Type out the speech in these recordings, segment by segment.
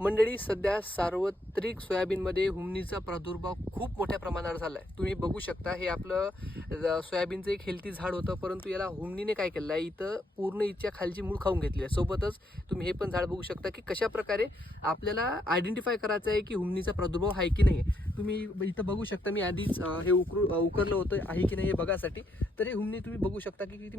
मंडळी सध्या सार्वत्रिक सोयाबीनमध्ये हुमणीचा प्रादुर्भाव खूप मोठ्या प्रमाणावर झाला आहे तुम्ही बघू शकता हे आपलं सोयाबीनचं एक हेल्थी झाड होतं परंतु याला हुमणीने काय केलं आहे इथं पूर्ण इच्छा खालची मूळ खाऊन घेतली आहे. सोबतच तुम्ही हे पण झाड बघू शकता की कशा प्रकारे आपल्याला आयडेंटिफाय करायचं आहे की हुमणीचा प्रादुर्भाव आहे की नाही तुम्ही इथं बघू शकता मी आधीच हे उकरू उकरलं होतं आहे की नाही हे बघासाठी. तर हे हुमणी तुम्ही बघू शकता की किती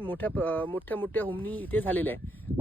मोठ्या मोठ्या मोठ्या हुमणी इथे झालेल्या आहे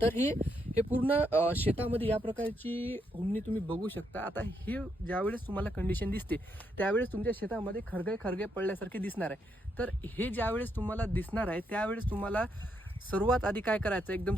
तर हे हे पूर्ण शेतामध्ये या प्रकारची हुमणी तुम्ही बघू शकता. आता हे ज्यावेळेस तुम्हाला कंडिशन दिसते त्यावेळेस तुमच्या शेतामध्ये खरगे खरगे पडल्यासारखे दिसणार आहे. तर हे ज्यावेळेस तुम्हाला दिसणार आहे त्यावेळेस तुम्हाला सर्वात आधी काय करायचं? एकदम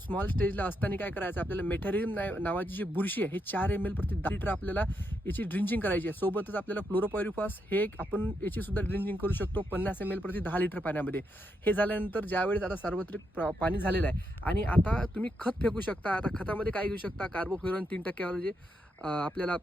स्मॉल स्टेजला असताना काय करायचं? आपल्याला मेथॅरियम नावाची जी बुरशी आहे हे चार एम एल प्रति दहा लिटर आपल्याला याची ड्रिंचिंग करायची आहे. सोबतच आपल्याला क्लोरोपॉरिफॉस हे एक आपण याची सुद्धा ड्रिंचिंग करू शकतो पन्नास एम एल प्रति दहा लिटर पाण्यामध्ये. हे झाल्यानंतर ज्यावेळेस आता सार्वत्रिक पाणी झालेलं आहे आणि आता तुम्ही खत फेकू शकता. आता खतामध्ये काय घेऊ शकता? कार्बोफ्युरॉन तीन टक्क्यावर जे आपल्याला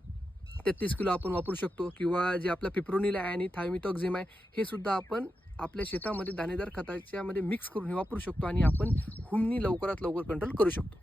तेहतीस किलो आपण वापरू शकतो किंवा जे आपला पिप्रोनिल आहे आणि थायमिटॉक्झिम आहे हे सुद्धा आपण आपल्या शेतामध्ये दाणेदार खताच्यामध्ये मिक्स करून हे वापरू शकतो आणि आपण हुमनी लवकरात लवकर कंट्रोल करू शकतो.